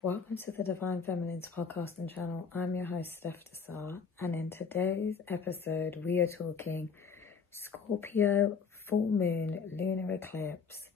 Welcome to the Divine Feminines podcast and channel. I'm your host, Steph Desar, and in today's episode, we are talking Scorpio full moon lunar eclipse,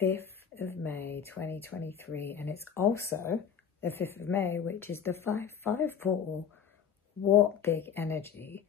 5th of May 2023, and it's also the 5th of May, which is the 5 5 portal. What big energy!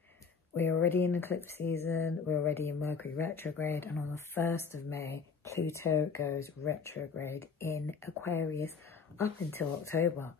We're already in eclipse season, we're already in Mercury retrograde, and on the 1st of May, Pluto goes retrograde in Aquarius up until October.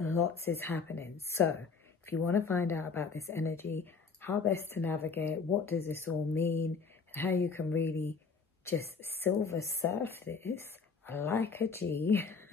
Lots is happening. So, if you want to find out about this energy, how best to navigate, what does this all mean, and how you can really just silver surf this like a G,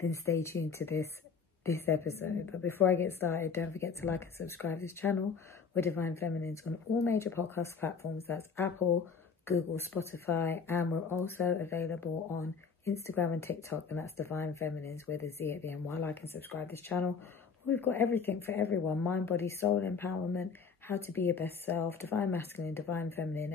then stay tuned to this this episode. But before I get started, don't forget to like and subscribe to this channel we're Divine Feminines on all major podcast platforms. That's Apple, Google, Spotify, and we're also available on Instagram and TikTok, and that's Divine Feminines with a Z at the end. While I can subscribe this channel, we've got everything for everyone mind, body, soul empowerment, how to be your best self, divine masculine, divine feminine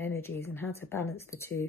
energies, and how to balance the two.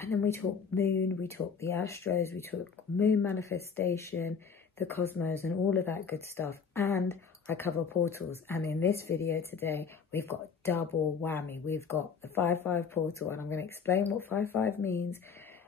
And then we talk moon, we talk the astros, we talk moon manifestation, the cosmos, and all of that good stuff. And I cover portals. And in this video today, we've got double whammy. We've got the 5-5 portal, and I'm going to explain what 5-5 means.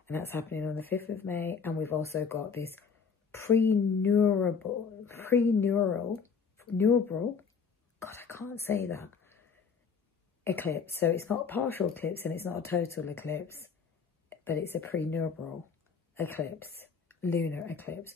And that's happening on the 5th of May. And we've also got this pre-neural, pre-neural, neural, God, I can't say that, eclipse. So it's not a partial eclipse and it's not a total eclipse, but it's a pre-neural eclipse, lunar eclipse.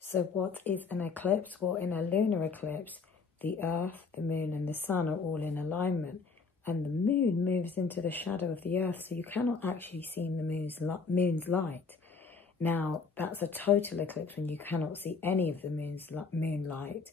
So what is an eclipse? Well, in a lunar eclipse, the earth, the moon and the sun are all in alignment and the moon moves into the shadow of the earth so you cannot actually see the moon's, moon's light. Now, that's a total eclipse when you cannot see any of the moon's moonlight.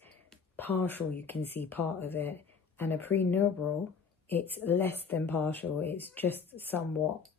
Partial, you can see part of it. And a prenuptial, it's less than partial. It's just somewhat.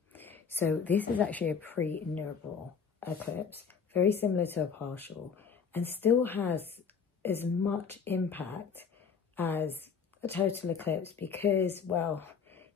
So this is actually a prenuptial eclipse very similar to a partial, and still has as much impact as a total eclipse because, well,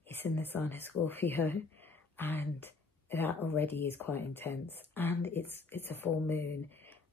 it's in the sign of Scorpio, and that already is quite intense. And it's it's a full moon,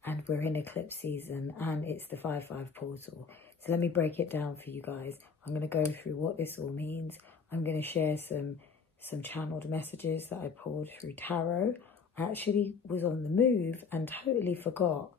and we're in eclipse season, and it's the five five portal. So let me break it down for you guys. I'm going to go through what this all means. I'm going to share some some channeled messages that I pulled through tarot I actually was on the move and totally forgot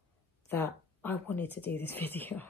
that I wanted to do this video.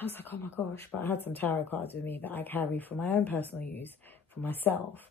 I was like, oh my gosh, but I had some tarot cards with me that I carry for my own personal use, for myself.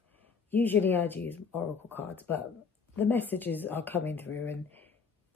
Usually I'd use oracle cards, but the messages are coming through and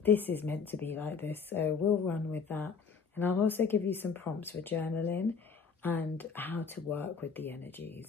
this is meant to be like this. So we'll run with that. And I'll also give you some prompts for journaling and how to work with the energies.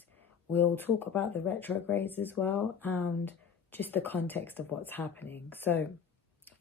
We'll talk about the retrogrades as well and just the context of what's happening. So,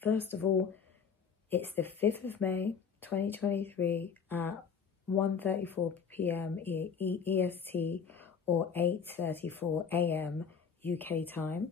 first of all, it's the 5th of May 2023 at 1.34 p.m. EST or 8.34 a.m. UK time.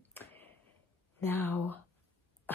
Now,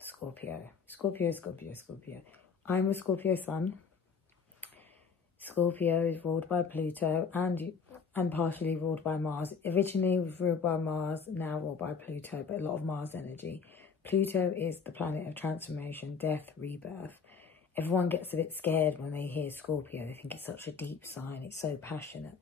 Scorpio, Scorpio, Scorpio, Scorpio. I'm a Scorpio sun. Scorpio is ruled by Pluto and and partially ruled by Mars. Originally ruled by Mars, now ruled by Pluto, but a lot of Mars energy. Pluto is the planet of transformation, death, rebirth. Everyone gets a bit scared when they hear Scorpio. They think it's such a deep sign, it's so passionate.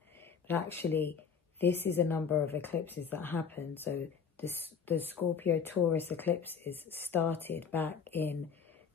But actually, this is a number of eclipses that happen. So this, the Scorpio Taurus eclipses started back in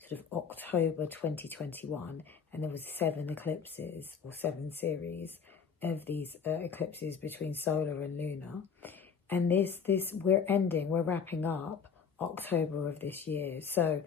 sort of October 2021, and there was seven eclipses or seven series of these uh, eclipses between solar and lunar. And this, this, we're ending, we're wrapping up October of this year. So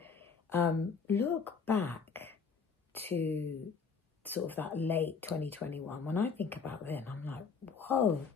um, look back to sort of that late 2021. When I think about then, I'm like, whoa,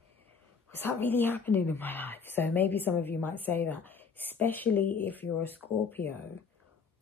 was that really happening in my life? So maybe some of you might say that, especially if you're a Scorpio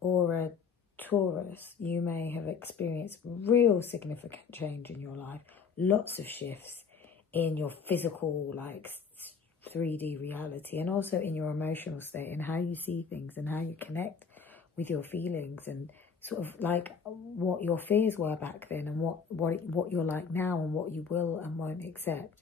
or a Taurus, you may have experienced real significant change in your life lots of shifts in your physical, like 3D reality, and also in your emotional state and how you see things and how you connect with your feelings and sort of like what your fears were back then and what what what you're like now and what you will and won't accept.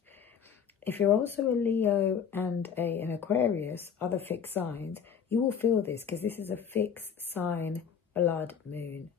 If you're also a Leo and a an Aquarius, other fixed signs, you will feel this because this is a fixed sign blood moon,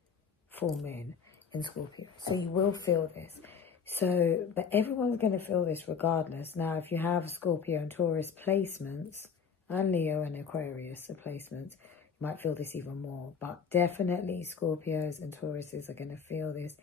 full moon in Scorpio. So you will feel this. So, but everyone's going to feel this regardless. Now, if you have Scorpio and Taurus placements, and Leo and Aquarius placements, might feel this even more. But definitely Scorpios and Tauruses are going to feel this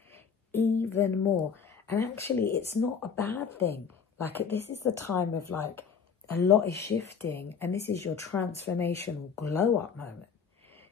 even more. And actually, it's not a bad thing. Like, this is the time of like, a lot is shifting, and this is your transformational glow up moment.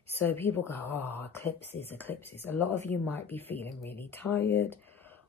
So people go, oh, eclipses, eclipses. A lot of you might be feeling really tired.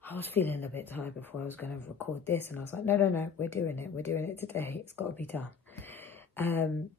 I was feeling a bit tired before I was going to record this, and I was like, no, no, no, we're doing it. We're doing it today. It's got to be done. Um,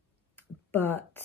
but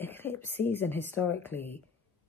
eclipse season historically,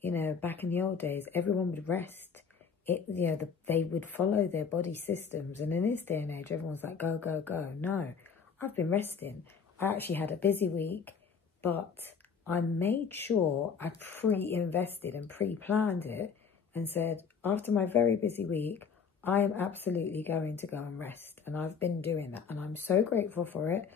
you know, back in the old days, everyone would rest. It, you know, the, they would follow their body systems. And in this day and age, everyone's like, go, go, go. No, I've been resting. I actually had a busy week, but I made sure I pre-invested and pre-planned it and said, after my very busy week, I am absolutely going to go and rest. And I've been doing that. And I'm so grateful for it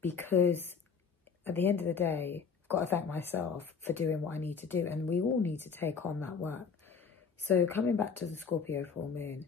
because at the end of the day, got to thank myself for doing what I need to do. And we all need to take on that work. So coming back to the Scorpio full moon,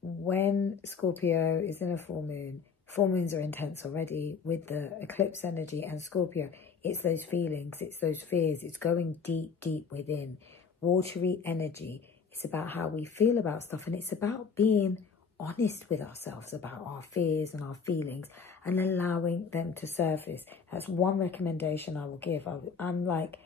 when Scorpio is in a full moon, full moons are intense already with the eclipse energy and Scorpio. It's those feelings, it's those fears, it's going deep, deep within. Watery energy. It's about how we feel about stuff and it's about being honest with ourselves about our fears and our feelings and allowing them to surface. That's one recommendation I will give. I, am like,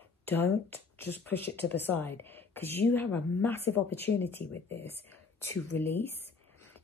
don't just push it to the side because you have a massive opportunity with this to release.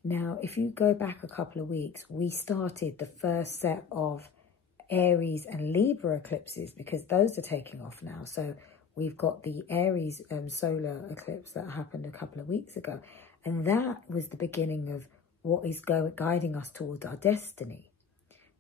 Now, if you go back a couple of weeks, we started the first set of Aries and Libra eclipses because those are taking off now. So we've got the Aries um, solar eclipse that happened a couple of weeks ago. And that was the beginning of what is go, guiding us towards our destiny,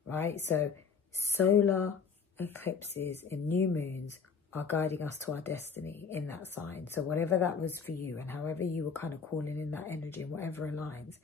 right? So solar eclipses and new moons are guiding us to our destiny in that sign. So whatever that was for you and however you were kind of calling in that energy and whatever aligns.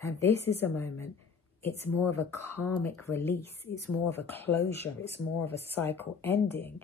And this is a moment, it's more of a karmic release. It's more of a closure. It's more of a cycle ending.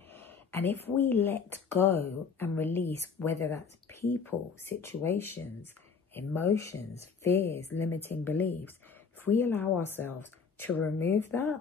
And if we let go and release, whether that's people, situations, emotions, fears, limiting beliefs, if we allow ourselves to remove that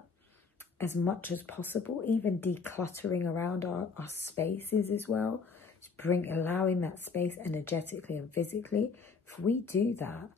as much as possible, even decluttering around our, our spaces as well, bring allowing that space energetically and physically, if we do that,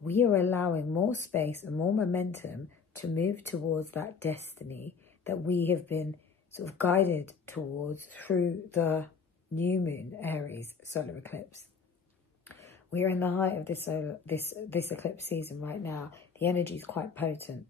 we are allowing more space and more momentum to move towards that destiny that we have been sort of guided towards through the new moon Aries solar eclipse. We are in the height of this solar, this this eclipse season right now. The energy is quite potent.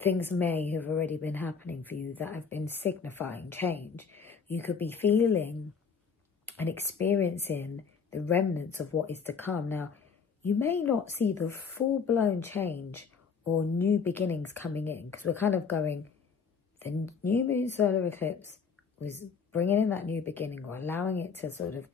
Things may have already been happening for you that have been signifying change. You could be feeling and experiencing the remnants of what is to come. Now, you may not see the full blown change or new beginnings coming in because we're kind of going, the new moon solar eclipse was bringing in that new beginning or allowing it to sort of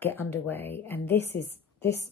get underway. And this is this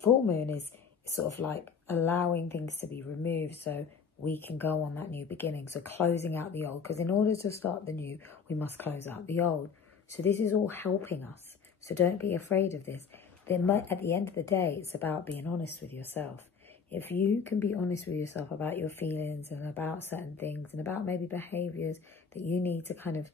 full moon is sort of like allowing things to be removed so we can go on that new beginning. So closing out the old, because in order to start the new, we must close out the old. So this is all helping us. So don't be afraid of this. At the end of the day, it's about being honest with yourself. If you can be honest with yourself about your feelings and about certain things and about maybe behaviors that you need to kind of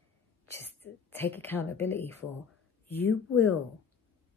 just take accountability for, you will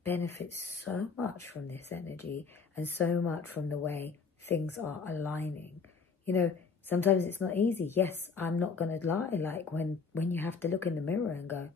benefit so much from this energy and so much from the way things are aligning. You know, sometimes it's not easy. Yes, I'm not going to lie. Like when, when you have to look in the mirror and go,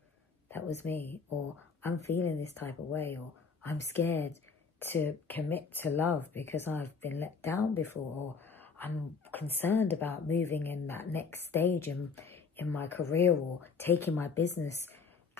that was me, or I'm feeling this type of way, or I'm scared to commit to love because I've been let down before, or I'm concerned about moving in that next stage in, in my career or taking my business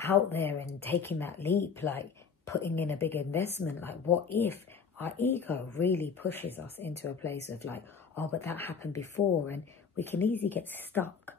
out there and taking that leap. Like, putting in a big investment. Like, what if our ego really pushes us into a place of like, oh, but that happened before, and we can easily get stuck.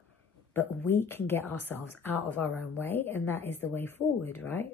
But we can get ourselves out of our own way, and that is the way forward, right?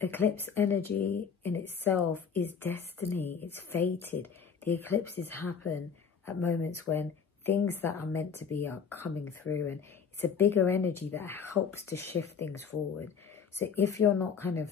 Eclipse energy in itself is destiny, it's fated. The eclipses happen at moments when things that are meant to be are coming through, and it's a bigger energy that helps to shift things forward. So if you're not kind of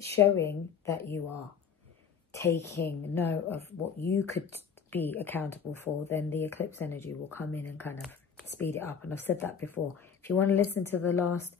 showing that you are taking note of what you could be accountable for, then the eclipse energy will come in and kind of speed it up. And I've said that before. If you want to listen to the last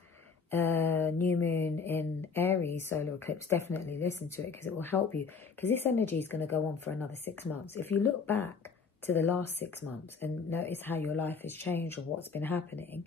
uh, new moon in Aries solar eclipse, definitely listen to it because it will help you. Because this energy is going to go on for another six months. If you look back to the last six months and notice how your life has changed or what's been happening,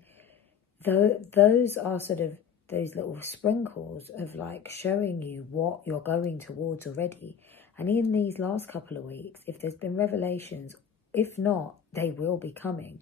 though those are sort of those little sprinkles of like showing you what you're going towards already. And in these last couple of weeks, if there's been revelations, if not, they will be coming.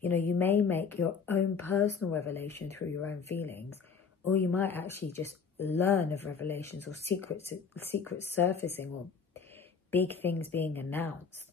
You know, you may make your own personal revelation through your own feelings, or you might actually just learn of revelations or secrets, secrets surfacing or big things being announced.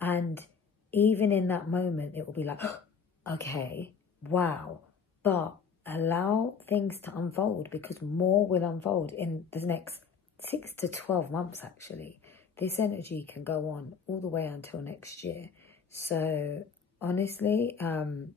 And even in that moment, it will be like, okay, wow. But allow things to unfold because more will unfold in the next six to 12 months, actually. This energy can go on all the way until next year. So, honestly, um,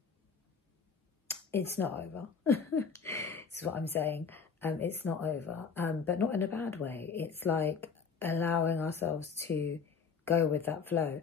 it's not over. this is what I'm saying. Um, it's not over, um, but not in a bad way. It's like allowing ourselves to go with that flow.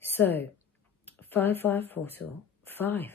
So, 5 5 portal, 5,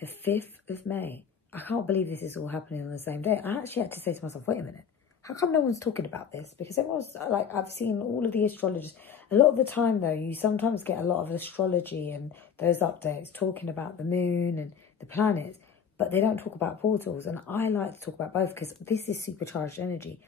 the 5th of May. I can't believe this is all happening on the same day. I actually had to say to myself, wait a minute, how come no one's talking about this? Because it was uh, like I've seen all of the astrologers. A lot of the time, though, you sometimes get a lot of astrology and those updates talking about the moon and the planets, but they don't talk about portals. And I like to talk about both because this is supercharged energy.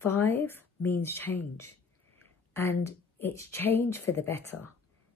Five means change, and it's change for the better.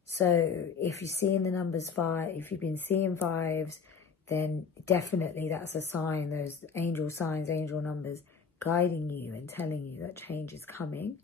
So if you're seeing the numbers five, if you've been seeing fives, then definitely that's a sign. Those angel signs, angel numbers guiding you and telling you that change is coming.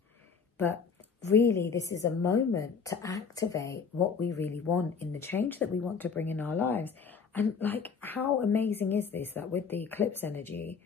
But really, this is a moment to activate what we really want in the change that we want to bring in our lives. And like, how amazing is this that with the eclipse energy,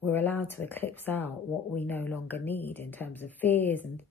we're allowed to eclipse out what we no longer need in terms of fears and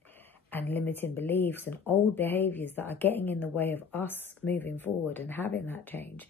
and limiting beliefs and old behaviors that are getting in the way of us moving forward and having that change.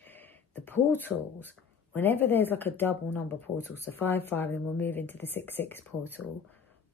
The portals whenever there's like a double number portal, so 5 5, and we'll move into the 6 6 portal,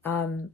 um,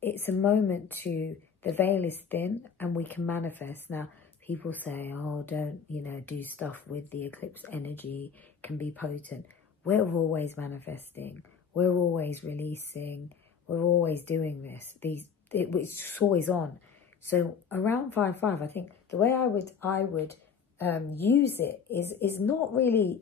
it's a moment to, the veil is thin and we can manifest. Now, people say, oh, don't, you know, do stuff with the eclipse energy, can be potent. We're always manifesting, we're always releasing, we're always doing this. These, it, it's always on. So around 5 5, I think the way I would, I would, um, use it is is not really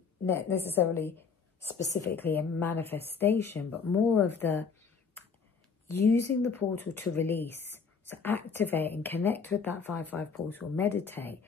necessarily specifically a manifestation, but more of the using the portal to release. So activate and connect with that 5-5 portal, meditate,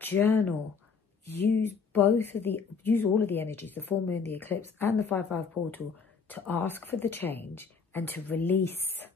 journal, use both of the, use all of the energies, the full moon, the eclipse, and the 5-5 portal to ask for the change and to release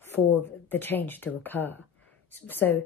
for the change to occur. So,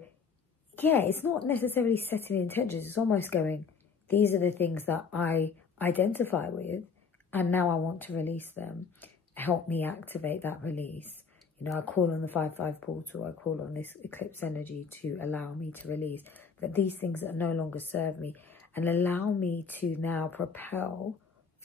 yeah, it's not necessarily setting intentions. It's almost going, these are the things that I identify with, and now I want to release them. Help me activate that release. You know, I call on the 5 5 portal, I call on this eclipse energy to allow me to release that these things that no longer serve me and allow me to now propel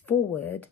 forward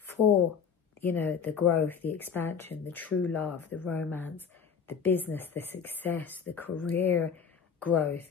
for, you know, the growth, the expansion, the true love, the romance, the business, the success, the career growth,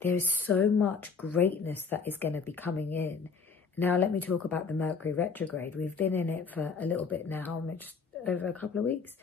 there's so much greatness that is going to be coming in. Now, let me talk about the Mercury retrograde. We've been in it for a little bit now, just over a couple of weeks.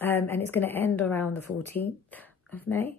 Um, and it's going to end around the 14th of May.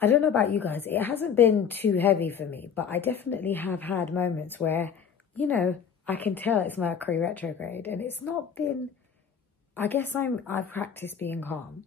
I don't know about you guys. It hasn't been too heavy for me, but I definitely have had moments where, you know, I can tell it's Mercury retrograde and it's not been I guess I'm I've practiced being calm.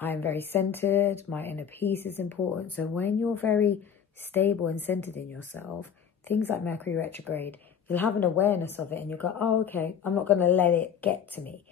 I am very centered. My inner peace is important. So when you're very stable and centered in yourself, things like Mercury retrograde, you'll have an awareness of it and you'll go, oh, okay, I'm not going to let it get to me.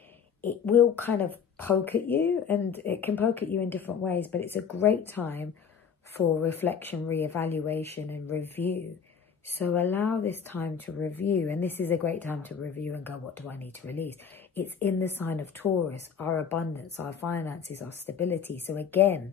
It will kind of poke at you and it can poke at you in different ways, but it's a great time for reflection, reevaluation, and review. So allow this time to review, and this is a great time to review and go, what do I need to release? It's in the sign of Taurus, our abundance, our finances, our stability. So again,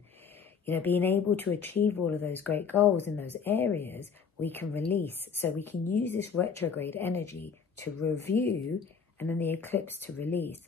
you know, being able to achieve all of those great goals in those areas, we can release. So we can use this retrograde energy to review and then the eclipse to release.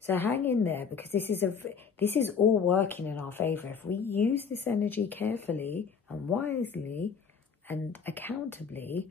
So hang in there because this is a this is all working in our favor. If we use this energy carefully and wisely and accountably,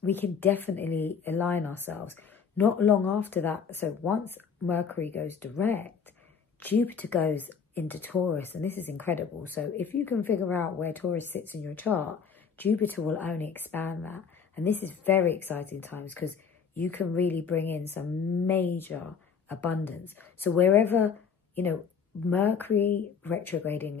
we can definitely align ourselves. Not long after that, so once Mercury goes direct, Jupiter goes into Taurus, and this is incredible. So if you can figure out where Taurus sits in your chart, Jupiter will only expand that. And this is very exciting times because you can really bring in some major abundance. So wherever, you know, Mercury retrograding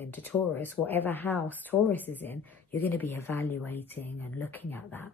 into Taurus, whatever house Taurus is in, you're going to be evaluating and looking at that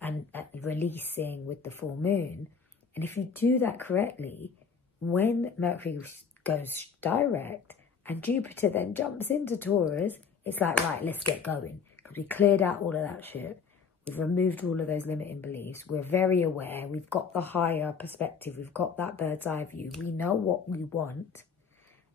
and at releasing with the full moon. And if you do that correctly, when Mercury goes direct and Jupiter then jumps into Taurus, it's like, right, let's get going. Because we cleared out all of that shit. We've removed all of those limiting beliefs. We're very aware. We've got the higher perspective. We've got that bird's eye view. We know what we want.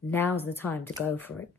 Now's the time to go for it.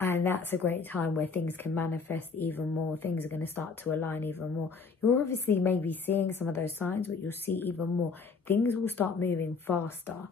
And that's a great time where things can manifest even more. Things are going to start to align even more. You're obviously maybe seeing some of those signs, but you'll see even more. Things will start moving faster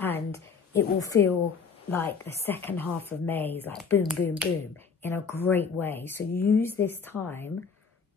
and it will feel like the second half of May is like boom, boom, boom in a great way. So use this time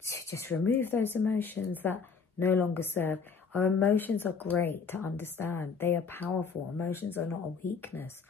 to just remove those emotions that no longer serve. Our emotions are great to understand. They are powerful. Emotions are not a weakness.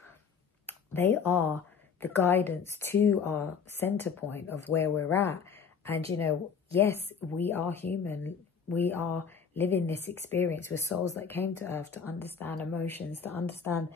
They are the guidance to our center point of where we're at. And, you know, yes, we are human. We are living this experience. with souls that came to earth to understand emotions, to understand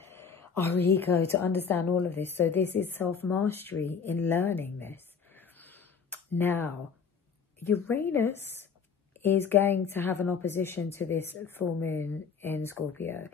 our ego, to understand all of this. So, this is self mastery in learning this. Now, Uranus is going to have an opposition to this full moon in Scorpio.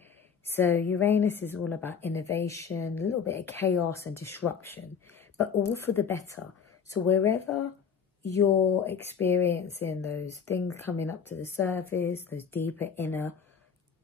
So Uranus is all about innovation, a little bit of chaos and disruption, but all for the better. So wherever you're experiencing those things coming up to the surface, those deeper inner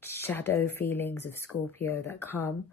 shadow feelings of Scorpio that come,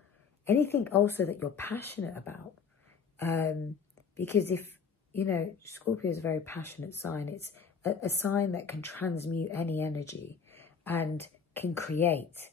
anything also that you're passionate about. Um, because if you know, Scorpio is a very passionate sign. It's a, a sign that can transmute any energy and can create,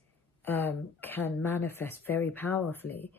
um, can manifest very powerfully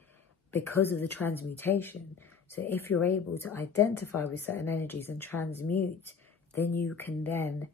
because of the transmutation. So if you're able to identify with certain energies and transmute, then you can then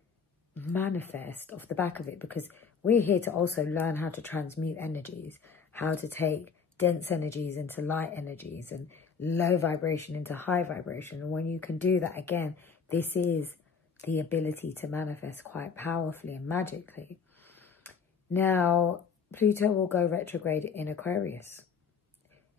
manifest off the back of it because we're here to also learn how to transmute energies, how to take dense energies into light energies and low vibration into high vibration. And when you can do that again, this is the ability to manifest quite powerfully and magically. Now, Pluto will go retrograde in Aquarius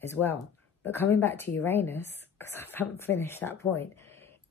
as well. But coming back to Uranus, because I haven't finished that point,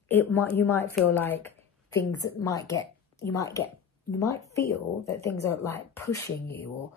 it might you might feel like things might get you might get you might feel that things are like pushing you or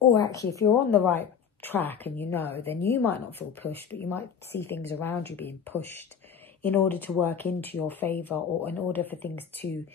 or actually if you're on the right track and you know, then you might not feel pushed, but you might see things around you being pushed in order to work into your favor or in order for things to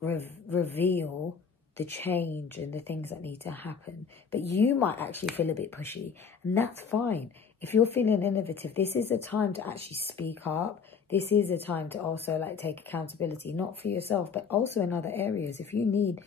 re- reveal the change and the things that need to happen. But you might actually feel a bit pushy, and that's fine. If you're feeling innovative, this is a time to actually speak up. This is a time to also like take accountability, not for yourself, but also in other areas. If you need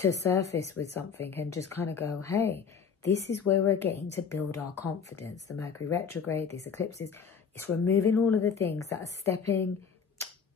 to surface with something and just kind of go, hey, this is where we're getting to build our confidence. The Mercury retrograde, these eclipses, it's removing all of the things that are stepping,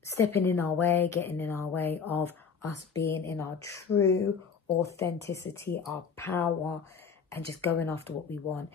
stepping in our way, getting in our way of us being in our true authenticity, our power, and just going after what we want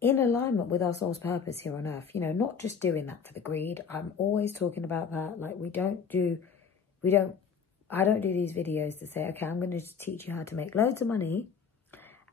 in alignment with our soul's purpose here on earth. You know, not just doing that for the greed. I'm always talking about that. Like, we don't do, we don't, I don't do these videos to say, okay, I'm going to teach you how to make loads of money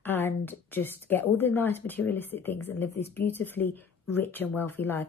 and just get all the nice materialistic things and live this beautifully rich and wealthy life.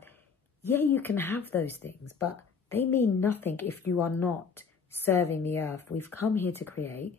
Yeah, you can have those things, but they mean nothing if you are not serving the earth. We've come here to create.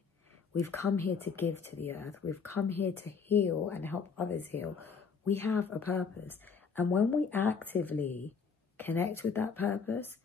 We've come here to give to the earth. We've come here to heal and help others heal. We have a purpose. And when we actively connect with that purpose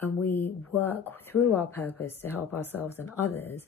and we work through our purpose to help ourselves and others,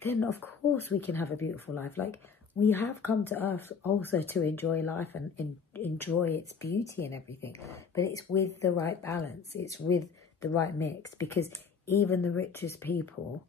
then of course we can have a beautiful life. Like we have come to earth also to enjoy life and, and enjoy its beauty and everything but it's with the right balance it's with the right mix because even the richest people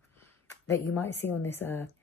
that you might see on this earth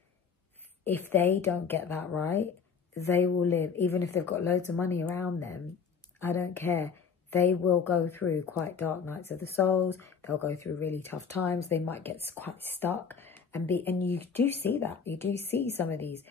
if they don't get that right, they will live, even if they've got loads of money around them. I don't care. They will go through quite dark nights of the souls. They'll go through really tough times. They might get quite stuck and be, and you do see that. You do see some of these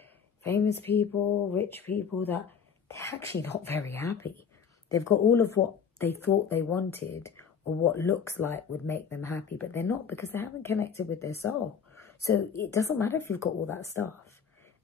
famous people, rich people that they're actually not very happy. They've got all of what they thought they wanted or what looks like would make them happy, but they're not because they haven't connected with their soul. So it doesn't matter if you've got all that stuff.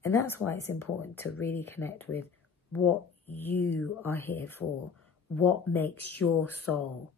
And that's why it's important to really connect with what you are here for, what makes your soul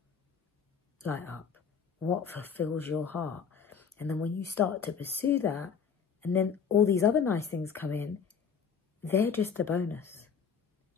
light up, what fulfills your heart. And then when you start to pursue that, and then all these other nice things come in, they're just a bonus.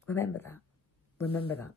Remember that. Remember that.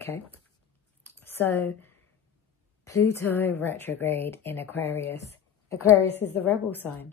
Okay? So, Pluto retrograde in Aquarius Aquarius is the rebel sign.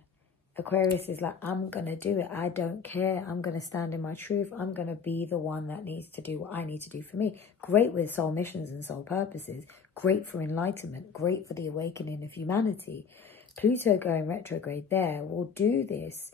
Aquarius is like, I'm going to do it. I don't care. I'm going to stand in my truth. I'm going to be the one that needs to do what I need to do for me. Great with soul missions and soul purposes. Great for enlightenment. Great for the awakening of humanity. Pluto going retrograde there will do this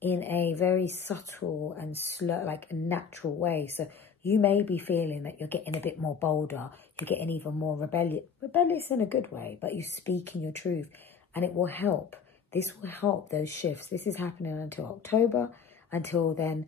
in a very subtle and slow, like natural way. So you may be feeling that you're getting a bit more bolder. You're getting even more rebellious. Rebellious in a good way, but you're speaking your truth and it will help. This will help those shifts. This is happening until October. Until then,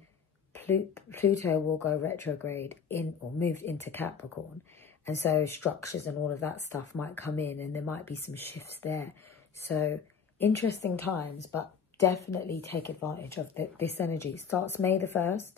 Pluto will go retrograde in or moved into Capricorn. And so structures and all of that stuff might come in and there might be some shifts there. So interesting times, but definitely take advantage of the, this energy. It starts May the 1st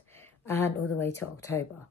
and all the way to October.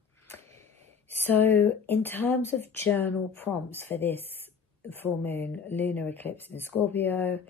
So in terms of journal prompts for this full moon lunar eclipse in Scorpio,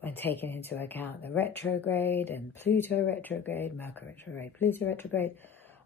when taking into account the retrograde and Pluto retrograde, Mercury retrograde, Pluto retrograde,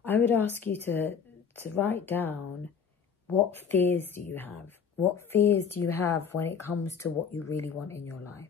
I would ask you to to write down what fears do you have? What fears do you have when it comes to what you really want in your life?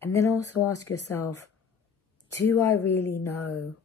And then also ask yourself, do I really know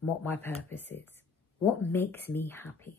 what my purpose is? What makes me happy?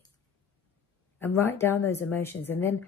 And write down those emotions and then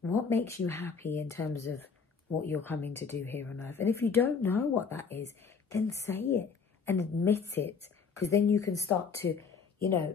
what makes you happy in terms of what you're coming to do here on earth? And if you don't know what that is, then say it and admit it because then you can start to, you know,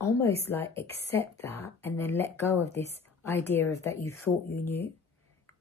almost like accept that and then let go of this idea of that you thought you knew.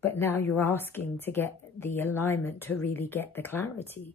But now you're asking to get the alignment to really get the clarity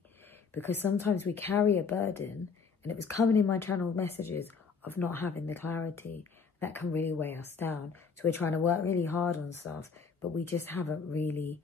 because sometimes we carry a burden and it was coming in my channel messages of not having the clarity that can really weigh us down. So we're trying to work really hard on stuff, but we just haven't really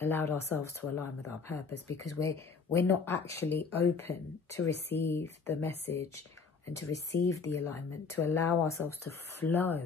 allowed ourselves to align with our purpose because we're we're not actually open to receive the message and to receive the alignment, to allow ourselves to flow.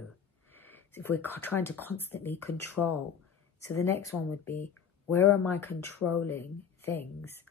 So if we're trying to constantly control, so the next one would be where am I controlling things?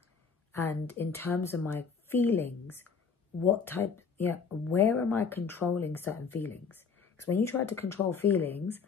And in terms of my feelings, what type, yeah, where am I controlling certain feelings? Because when you try to control feelings,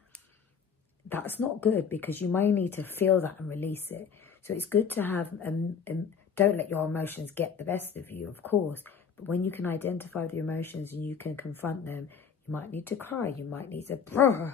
that's not good because you may need to feel that and release it. So it's good to have, um, um, don't let your emotions get the best of you, of course. But when you can identify the emotions and you can confront them, you might need to cry, you might need to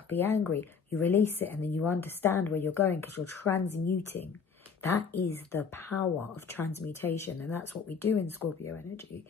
be angry. You release it and then you understand where you're going because you're transmuting. That is the power of transmutation. And that's what we do in Scorpio energy.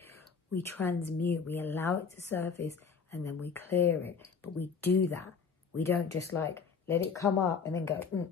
We transmute, we allow it to surface and then we clear it. But we do that. We don't just like let it come up and then go. Mm,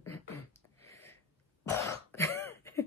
mm, mm.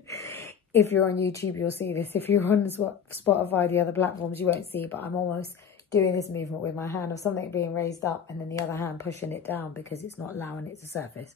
if you're on YouTube, you'll see this. If you're on Spotify, the other platforms, you won't see. But I'm almost doing this movement with my hand of something being raised up and then the other hand pushing it down because it's not allowing it to surface.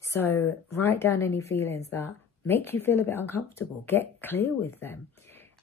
So write down any feelings that make you feel a bit uncomfortable. Get clear with them.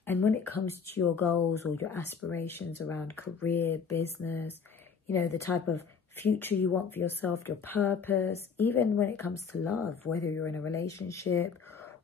And when it comes to your goals or your aspirations around career, business, you know, the type of future you want for yourself, your purpose, even when it comes to love, whether you're in a relationship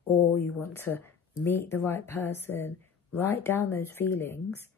or you want to meet the right person, write down those feelings.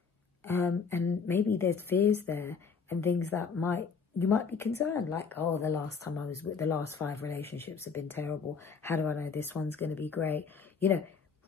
Um, and maybe there's fears there and things that might you might be concerned like oh the last time i was with the last five relationships have been terrible how do i know this one's going to be great you know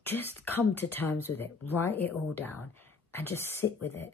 just come to terms with it, write it all down and just sit with it.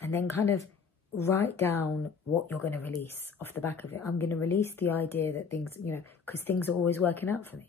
And then kind of write down what you're going to release off the back of it. I'm going to release the idea that things, you know, because things are always working out for me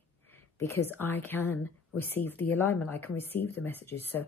because I can receive the alignment, I can receive the messages. So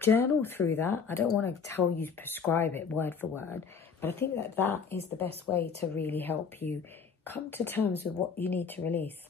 journal through that. I don't want to tell you to prescribe it word for word, but I think that that is the best way to really help you come to terms with what you need to release.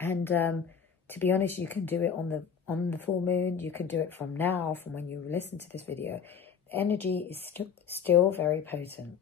And um, to be honest, you can do it on the on the full moon. You can do it from now, from when you listen to this video. The energy is st still very potent.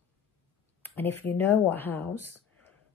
And if you know what house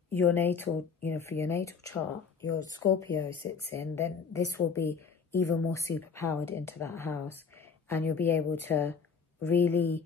your natal, you know, for your natal chart, your Scorpio sits in, then this will be even more superpowered into that house. And you'll be able to really,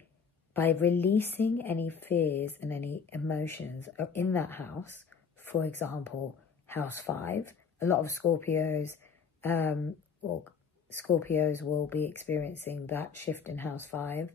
by releasing any fears and any emotions in that house, for example, house five, a lot of Scorpios um, or Scorpios will be experiencing that shift in house five.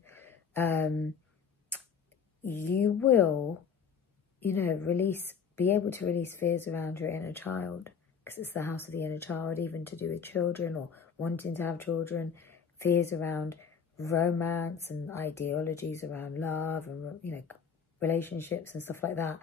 Um, you will, you know, release, be able to release fears around your inner child because it's the house of the inner child, even to do with children or wanting to have children, fears around romance and ideologies around love and, you know, relationships and stuff like that.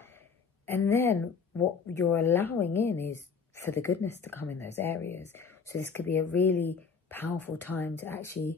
And then what you're allowing in is for the goodness to come in those areas. So this could be a really powerful time to actually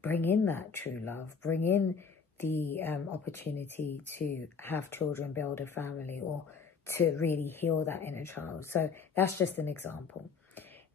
bring in that true love, bring in the um, opportunity to have children, build a family, or to really heal that inner child. So that's just an example.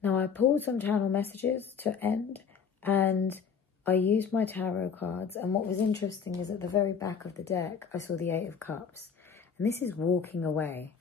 Now I pulled some channel messages to end and I used my tarot cards. And what was interesting is at the very back of the deck, I saw the Eight of Cups. And this is walking away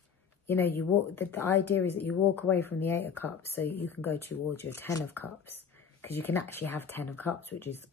you know, you walk, the, the idea is that you walk away from the Eight of Cups so you can go towards your Ten of Cups because you can actually have Ten of Cups, which is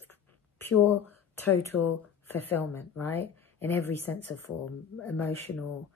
pure, total fulfillment, right? In every sense of form, emotional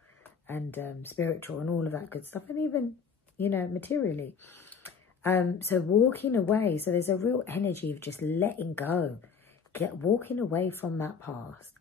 and um, spiritual and all of that good stuff, and even, you know, materially. Um, so walking away, so there's a real energy of just letting go, get walking away from that past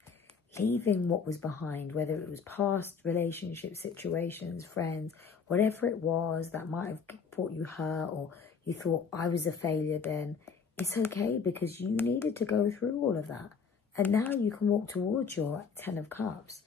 leaving what was behind, whether it was past relationship situations, friends, whatever it was that might have brought you hurt or you thought I was a failure then, it's okay because you needed to go through all of that. And now you can walk towards your Ten of Cups.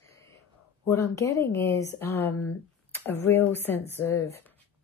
What I'm getting is um, a real sense of,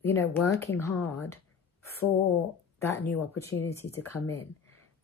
you know, working hard for that new opportunity to come in.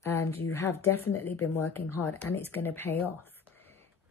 And you have definitely been working hard and it's going to pay off.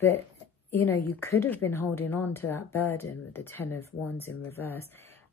But, you know, you could have been holding on to that burden with the Ten of Wands in reverse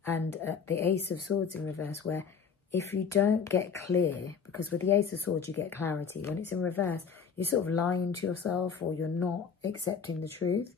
and uh, the Ace of Swords in reverse, where if you don't get clear, because with the Ace of Swords, you get clarity. When it's in reverse, you're sort of lying to yourself or you're not accepting the truth.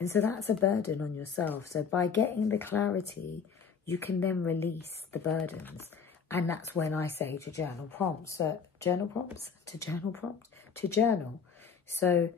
And so that's a burden on yourself. So by getting the clarity, you can then release the burdens. And that's when I say to journal prompts, so journal prompts, to journal prompts, to journal. So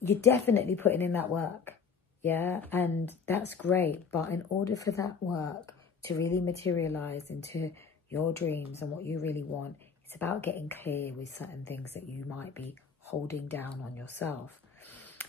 you're definitely putting in that work. Yeah. And that's great. But in order for that work to really materialize into your dreams and what you really want, it's about getting clear with certain things that you might be holding down on yourself.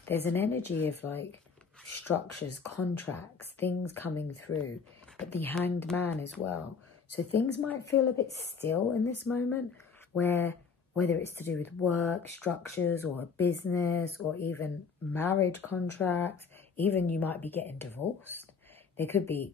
There's an energy of like structures, contracts, things coming through, but the hanged man as well. So things might feel a bit still in this moment where whether it's to do with work, structures, or a business, or even marriage contracts, even you might be getting divorced. Be, could be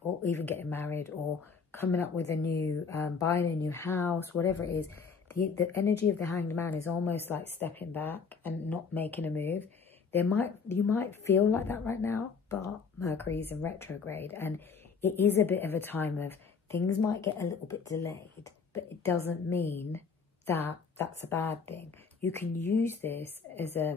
or even getting married, or coming up with a new, um, buying a new house, whatever it is. The, the energy of the hanged man is almost like stepping back and not making a move. There might you might feel like that right now, but Mercury's in retrograde, and it is a bit of a time of things might get a little bit delayed, but it doesn't mean that that's a bad thing. You can use this as a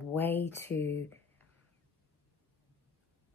way to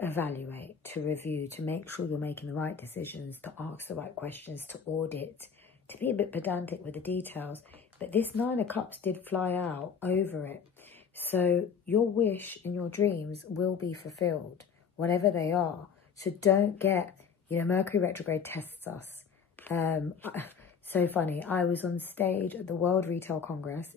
evaluate, to review, to make sure you're making the right decisions, to ask the right questions, to audit, to be a bit pedantic with the details. But this Nine of Cups did fly out over it. So your wish and your dreams will be fulfilled, whatever they are. So don't get, you know, Mercury retrograde tests us. Um, so funny. I was on stage at the World Retail Congress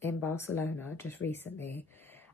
in Barcelona just recently,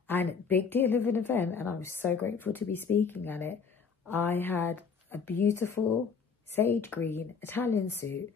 and big deal of an event, and I was so grateful to be speaking at it. I had a beautiful sage green Italian suit,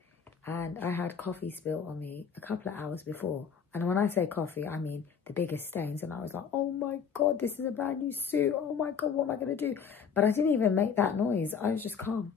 and I had coffee spilt on me a couple of hours before. And when I say coffee, I mean the biggest stains. And I was like, oh my God, this is a brand new suit. Oh my God, what am I going to do? But I didn't even make that noise. I was just calm.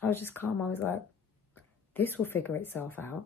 I was just calm. I was like, this will figure itself out.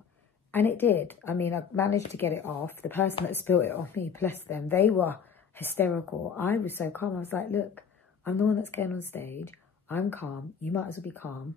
And it did. I mean, I managed to get it off. The person that spilled it on me, bless them, they were hysterical. I was so calm. I was like, look, I'm the one that's going on stage. I'm calm. You might as well be calm.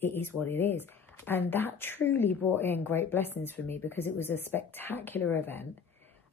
It is what it is. And that truly brought in great blessings for me because it was a spectacular event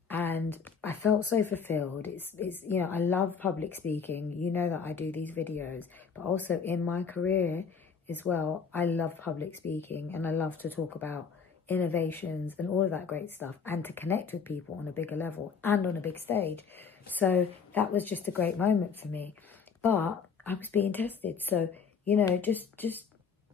and I felt so fulfilled. It's it's you know, I love public speaking. You know that I do these videos, but also in my career as well, I love public speaking and I love to talk about innovations and all of that great stuff and to connect with people on a bigger level and on a big stage. So that was just a great moment for me. But I was being tested. So, you know, just just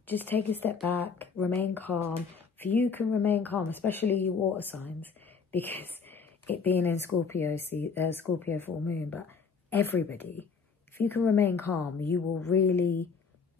just take a step back, remain calm. If you can remain calm, especially your water signs, because it being in Scorpio, see, uh, Scorpio full moon, but everybody, if you can remain calm, you will really,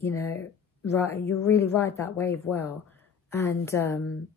you know, right, you'll really ride that wave well, and um,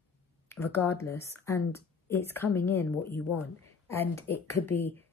regardless, and it's coming in what you want, and it could be,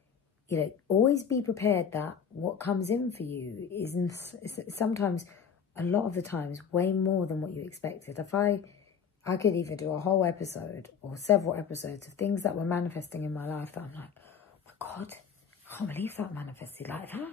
you know, always be prepared that what comes in for you isn't sometimes, a lot of the times, way more than what you expected. If I I could either do a whole episode or several episodes of things that were manifesting in my life that I'm like, oh my God, I can't believe that manifested like that.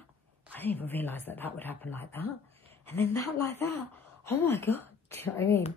I didn't even realize that that would happen like that. And then that like that. Oh my God. Do you know what I mean?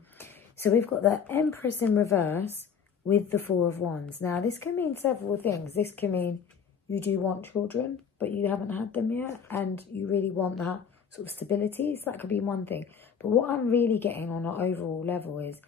So we've got the Empress in reverse with the Four of Wands. Now, this can mean several things. This can mean you do want children, but you haven't had them yet, and you really want that sort of stability. So that could be one thing. But what I'm really getting on an overall level is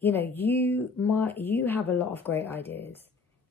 you know, you might you have a lot of great ideas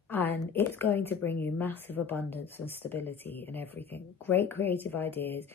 and it's going to bring you massive abundance and stability and everything. Great creative ideas.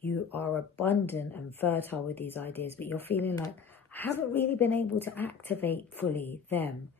You are abundant and fertile with these ideas, but you're feeling like I haven't really been able to activate fully them,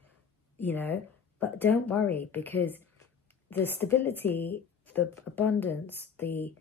you know. But don't worry because the stability, the abundance, the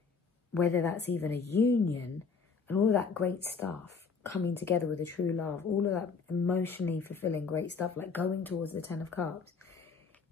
whether that's even a union and all that great stuff coming together with a true love, all of that emotionally fulfilling great stuff, like going towards the Ten of Cups.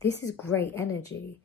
This is great energy.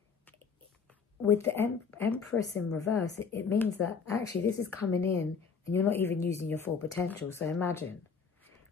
With the em- Empress in reverse, it, it means that actually this is coming in and you're not even using your full potential. So imagine.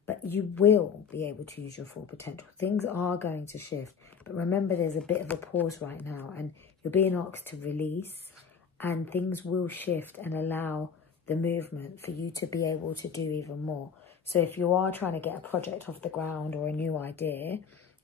But you will be able to use your full potential. Things are going to shift. But remember, there's a bit of a pause right now, and you're being asked to release, and things will shift and allow the movement for you to be able to do even more. So if you are trying to get a project off the ground or a new idea,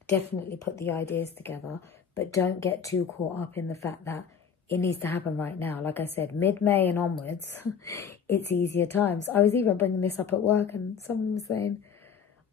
definitely put the ideas together, but don't get too caught up in the fact that it needs to happen right now. Like I said, mid May and onwards, it's easier times. I was even bringing this up at work, and someone was saying,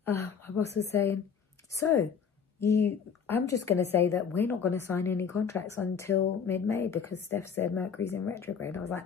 uh, my boss was saying, so you, I'm just going to say that we're not going to sign any contracts until mid May because Steph said Mercury's in retrograde. I was like,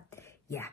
yeah,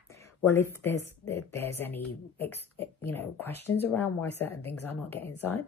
well, if there's if there's any you know questions around why certain things are not getting signed,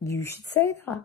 you should say that.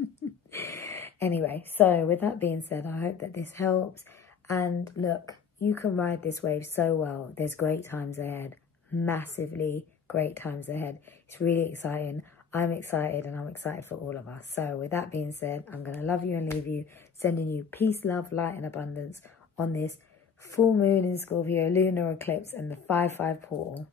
anyway, so with that being said, I hope that this helps. And look, you can ride this wave so well. There's great times ahead, massively great times ahead. It's really exciting. I'm excited and I'm excited for all of us. So, with that being said, I'm going to love you and leave you, sending you peace, love, light, and abundance on this full moon in Scorpio, lunar eclipse, and the 5 5 portal.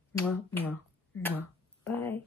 Mwah, mwah, mwah. Bye.